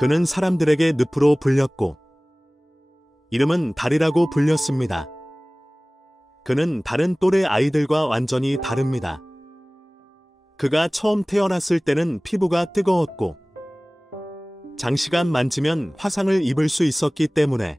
그는 사람들에게 늪으로 불렸고 이름은 달이라고 불렸습니다. 그는 다른 또래 아이들과 완전히 다릅니다. 그가 처음 태어났을 때는 피부가 뜨거웠고 장시간 만지면 화상을 입을 수 있었기 때문에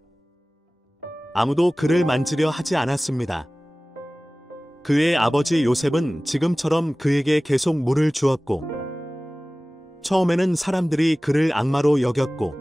아무도 그를 만지려 하지 않았습니다. 그의 아버지 요셉은 지금처럼 그에게 계속 물을 주었고 처음에는 사람들이 그를 악마로 여겼고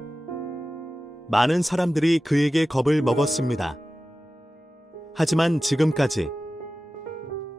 많은 사람들이 그에게 겁을 먹었습니다. 하지만 지금까지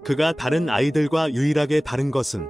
그가 다른 아이들과 유일하게 다른 것은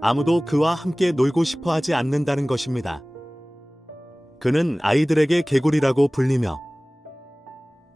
아무도 그와 함께 놀고 싶어 하지 않는다는 것입니다. 그는 아이들에게 개구리라고 불리며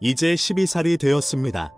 이제 12살이 되었습니다.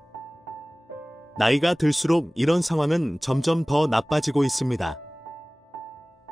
나이가 들수록 이런 상황은 점점 더 나빠지고 있습니다.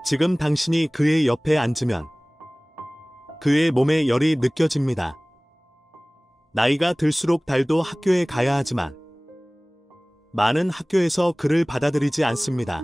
지금 당신이 그의 옆에 앉으면 그의 몸에 열이 느껴집니다. 나이가 들수록 달도 학교에 가야 하지만 많은 학교에서 그를 받아들이지 않습니다.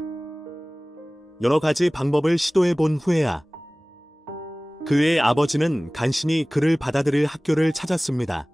여러 가지 방법을 시도해 본 후에야 그의 아버지는 간신히 그를 받아들일 학교를 찾았습니다.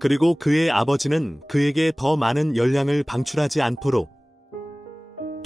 그리고 그의 아버지는 그에게 더 많은 열량을 방출하지 않도록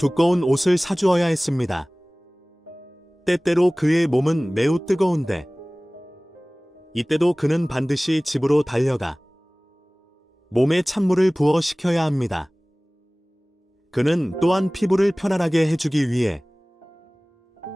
두꺼운 옷을 사주어야 했습니다. 때때로 그의 몸은 매우 뜨거운데 이때도 그는 반드시 집으로 달려가 몸에 찬물을 부어 식혀야 합니다. 그는 또한 피부를 편안하게 해주기 위해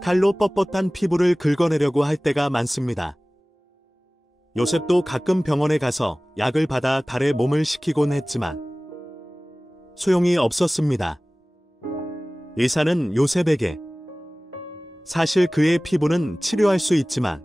칼로 뻣뻣한 피부를 긁어내려고 할 때가 많습니다. 요셉도 가끔 병원에 가서 약을 받아 달의 몸을 식히곤 했지만 소용이 없었습니다. 의사는 요셉에게 사실 그의 피부는 치료할 수 있지만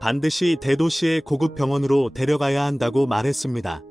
반드시 대도시의 고급 병원으로 데려가야 한다고 말했습니다.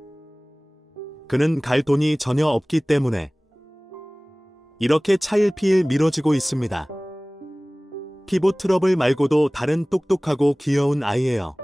그는 갈 돈이 전혀 없기 때문에 이렇게 차일피일 미뤄지고 있습니다. 피부 트러블 말고도 다른 똑똑하고 귀여운 아이예요.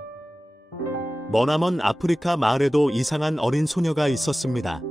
머나먼 아프리카 마을에도 이상한 어린 소녀가 있었습니다.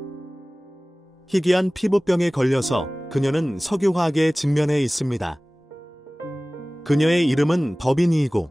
희귀한 피부병에 걸려서 그녀는 석유화학에 직면해 있습니다. 그녀의 이름은 더비니이고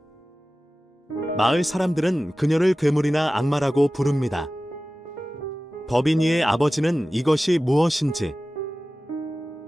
마을 사람들은 그녀를 괴물이나 악마라고 부릅니다. 더비니의 아버지는 이것이 무엇인지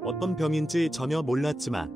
어떤 병인지 전혀 몰랐지만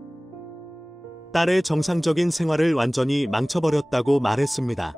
딸의 정상적인 생활을 완전히 망쳐버렸다고 말했습니다.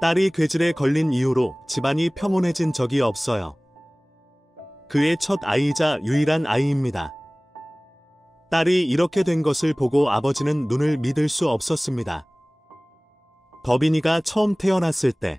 딸이 괴질에 걸린 이후로 집안이 평온해진 적이 없어요. 그의 첫 아이이자 유일한 아이입니다. 딸이 이렇게 된 것을 보고 아버지는 눈을 믿을 수 없었습니다. 더비니가 처음 태어났을 때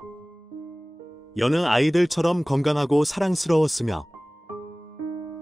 여느 아이들처럼 건강하고 사랑스러웠으며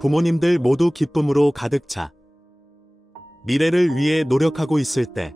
부모님들 모두 기쁨으로 가득 차 미래를 위해 노력하고 있을 때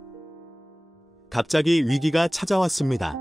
갑자기 위기가 찾아왔습니다.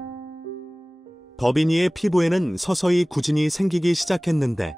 더비니의 피부에는 서서히 구진이 생기기 시작했는데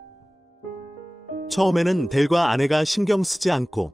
처음에는 델과 아내가 신경 쓰지 않고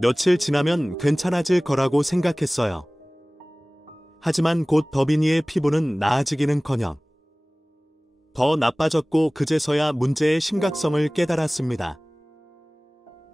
며칠 지나면 괜찮아질 거라고 생각했어요. 하지만 곧 더비니의 피부는 나아지기는커녕 더 나빠졌고 그제서야 문제의 심각성을 깨달았습니다.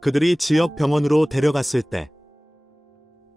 그들이 지역 병원으로 데려갔을 때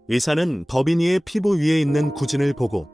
의사는 더비니의 피부 위에 있는 구진을 보고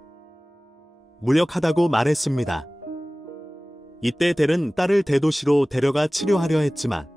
무력하다고 말했습니다. 이때 델은 딸을 대도시로 데려가 치료하려 했지만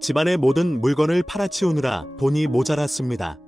집안의 모든 물건을 팔아치우느라 돈이 모자랐습니다.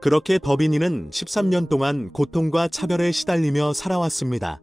그렇게 더비니는 13년 동안 고통과 차별에 시달리며 살아왔습니다.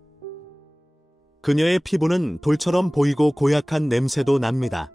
그녀의 피부는 돌처럼 보이고 고약한 냄새도 납니다.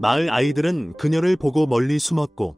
마을 아이들은 그녀를 보고 멀리 숨었고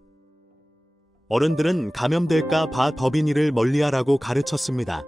어른들은 감염될까 봐 더비니를 멀리하라고 가르쳤습니다.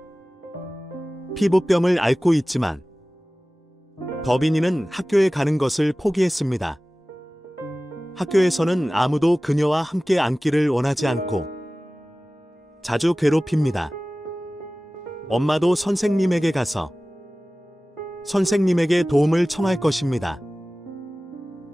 피부병을 앓고 있지만 더비니는 학교에 가는 것을 포기했습니다. 학교에서는 아무도 그녀와 함께 앉기를 원하지 않고 자주 괴롭힙니다. 엄마도 선생님에게 가서 선생님에게 도움을 청할 것입니다.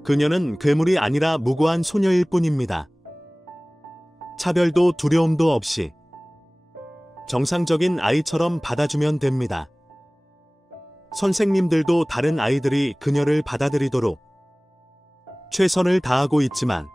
그녀는 괴물이 아니라 무고한 소녀일 뿐입니다. 차별도 두려움도 없이 정상적인 아이처럼 받아주면 됩니다. 선생님들도 다른 아이들이 그녀를 받아들이도록 최선을 다하고 있지만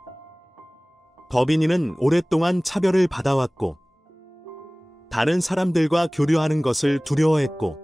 더빈이는 오랫동안 차별을 받아왔고 다른 사람들과 교류하는 것을 두려워했고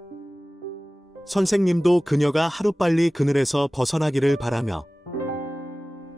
선생님도 그녀가 하루빨리 그늘에서 벗어나기를 바라며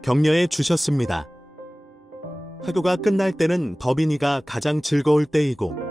격려해 주셨습니다. 학교가 끝날 때는 더빈이가 가장 즐거울 때이고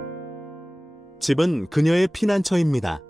집은 그녀의 피난처입니다.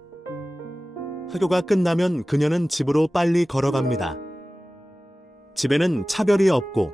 학교가 끝나면 그녀는 집으로 빨리 걸어갑니다. 집에는 차별이 없고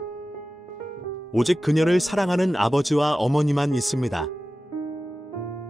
오직 그녀를 사랑하는 아버지와 어머니만 있습니다.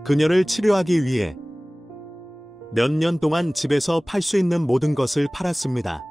그녀를 치료하기 위해 몇 년 동안 집에서 팔 수 있는 모든 것을 팔았습니다.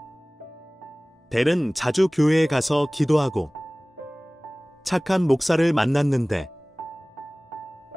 델은 자주 교회에 가서 기도하고 착한 목사를 만났는데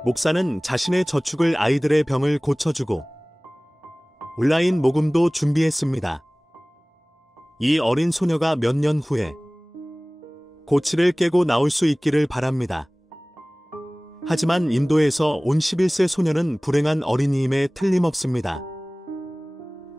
목사는 자신의 저축을 아이들의 병을 고쳐주고 온라인 모금도 준비했습니다. 이 어린 소녀가 몇 년 후에 고치를 깨고 나올 수 있기를 바랍니다. 하지만 인도에서 온 11세 소녀는 불행한 어린이임에 틀림없습니다.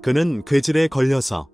그는 괴질에 걸려서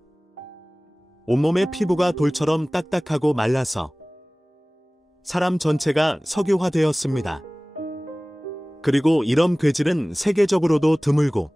온몸의 피부가 돌처럼 딱딱하고 말라서 사람 전체가 석유화되었습니다. 그리고 이런 괴질은 세계적으로도 드물고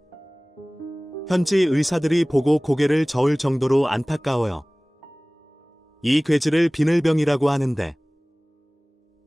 현지 의사들이 보고 고개를 저을 정도로 안타까워요. 이 괴질을 비늘병이라고 하는데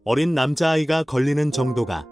어린 남자아이가 걸리는 정도가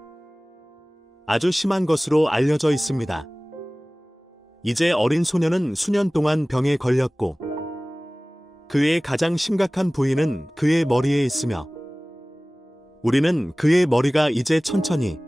아주 심한 것으로 알려져 있습니다. 이제 어린 소녀는 수년 동안 병에 걸렸고 그의 가장 심각한 부위는 그의 머리에 있으며 우리는 그의 머리가 이제 천천히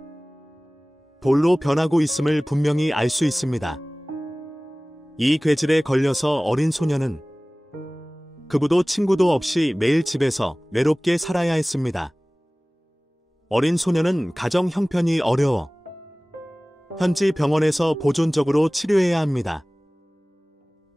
돌로 변하고 있음을 분명히 알 수 있습니다. 이 괴질에 걸려서 어린 소녀는 그부도 친구도 없이 매일 집에서 외롭게 살아야 했습니다. 어린 소녀는 가정 형편이 어려워 현지 병원에서 보존적으로 치료해야 합니다.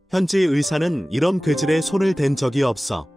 현지 의사는 이런 괴질에 손을 댄 적이 없어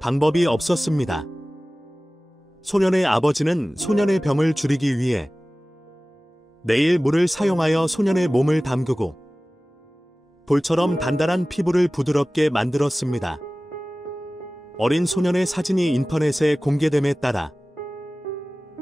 방법이 없었습니다. 소년의 아버지는 소년의 병을 줄이기 위해 내일 물을 사용하여 소년의 몸을 담그고 돌처럼 단단한 피부를 부드럽게 만들었습니다. 어린 소년의 사진이 인터넷에 공개됨에 따라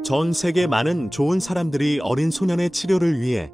전 세계 많은 좋은 사람들이 어린 소년의 치료를 위해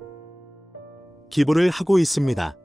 기부를 하고 있습니다.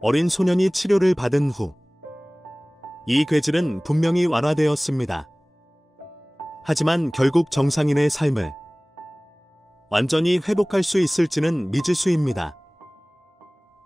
어린 소년이 치료를 받은 후 이 괴질은 분명히 완화되었습니다. 하지만 결국 정상인의 삶을 완전히 회복할 수 있을지는 미지수입니다.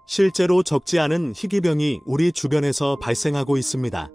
실제로 적지 않은 희귀병이 우리 주변에서 발생하고 있습니다.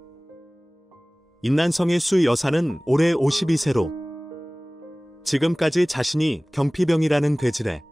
인난성의 수 여사는 올해 52세로 지금까지 자신이 경피병이라는 괴질에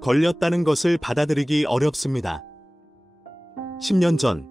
걸렸다는 것을 받아들이기 어렵습니다. 10년 전,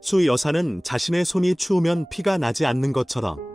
수 여사는 자신의 손이 추우면 피가 나지 않는 것처럼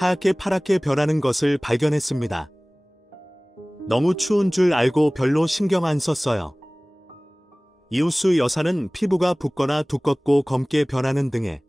하얗게 파랗게 변하는 것을 발견했습니다. 너무 추운 줄 알고 별로 신경 안 썼어요. 이웃수 여사는 피부가 붓거나 두껍고 검게 변하는 등의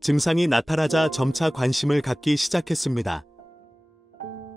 증상이 나타나자 점차 관심을 갖기 시작했습니다.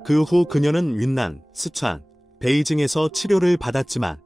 그 후 그녀는 윈난, 스촨, 베이징에서 치료를 받았지만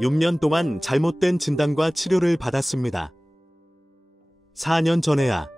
6년 동안 잘못된 진단과 치료를 받았습니다. 4년 전에야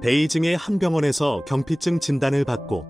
베이징의 한 병원에서 경피증 진단을 받고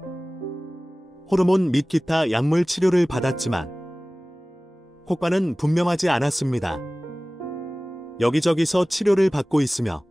호르몬 및 기타 약물 치료를 받았지만 효과는 분명하지 않았습니다. 여기저기서 치료를 받고 있으며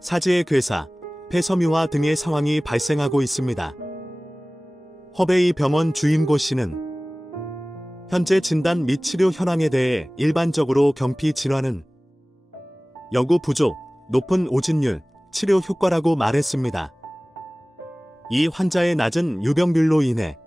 사지의 괴사, 폐섬유화 등의 상황이 발생하고 있습니다. 허베이 병원 주임 고 씨는 현재 진단 및 치료 현황에 대해 일반적으로 경피 질환은 여구 부족, 높은 오진율, 치료 효과라고 말했습니다. 이 환자의 낮은 유병률로 인해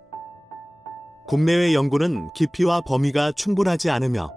국내외 연구는 깊이와 범위가 충분하지 않으며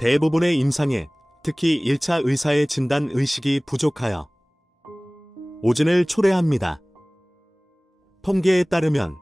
대부분의 임상에 특히 1차 의사의 진단 의식이 부족하여 오진을 초래합니다. 통계에 따르면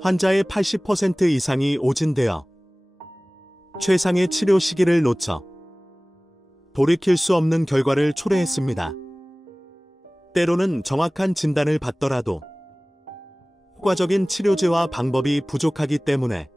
환자의 80% 이상이 오진되어 최상의 치료 시기를 놓쳐 돌이킬 수 없는 결과를 초래했습니다. 때로는 정확한 진단을 받더라도 효과적인 치료제와 방법이 부족하기 때문에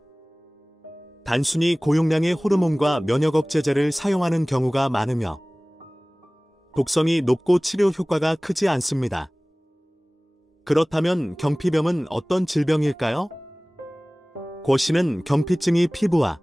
단순히 고용량의 호르몬과 면역 억제제를 사용하는 경우가 많으며 독성이 높고 치료 효과가 크지 않습니다. 그렇다면 경피병은 어떤 질병일까요? 고시는 경피증이 피부와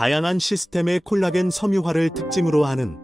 다양한 시스템의 콜라겐 섬유화를 특징으로 하는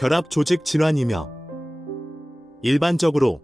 결합 조직 질환이며 일반적으로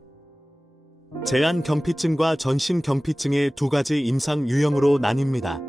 제한 경피증과 전신 경피증의 두 가지 임상 유형으로 나뉩니다.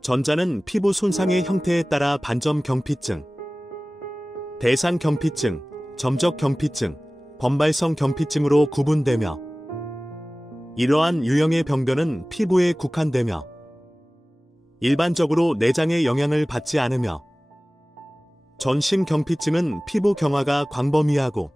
전자는 피부 손상의 형태에 따라 반점 경피증, 대상 경피증, 점적 경피증, 번발성 경피증으로 구분되며 이러한 유형의 병변은 피부에 국한되며 일반적으로 내장의 영향을 받지 않으며 전신 경피증은 피부 경화가 광범위하고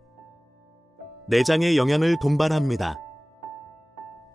내장의 영향을 동반합니다.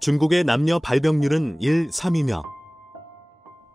중국의 남녀 발병률은 1, 3이며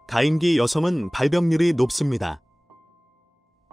가임기 여성은 발병률이 높습니다.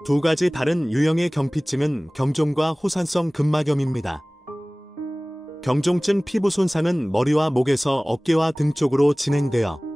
두 가지 다른 유형의 경피증은 경종과 호산성 근막염입니다. 경종증 피부 손상은 머리와 목에서 어깨와 등 쪽으로 진행되어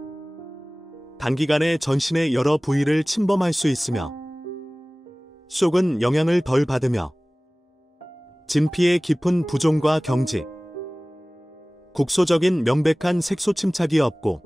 단기간에 전신의 여러 부위를 침범할 수 있으며 속은 영향을 덜 받으며 진피의 깊은 부종과 경직, 국소적인 명백한 색소 침착이 없고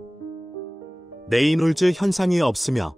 네이놀즈 현상이 없으며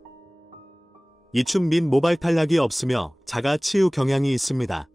이충 및 모발 탈락이 없으며 자가 치유 경향이 있습니다.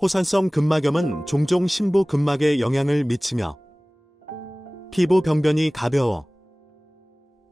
호산성 근막염은 종종 심부 근막에 영향을 미치며 피부 병변이 가벼워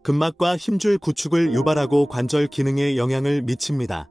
근막과 힘줄 구축을 유발하고 관절 기능에 영향을 미칩니다.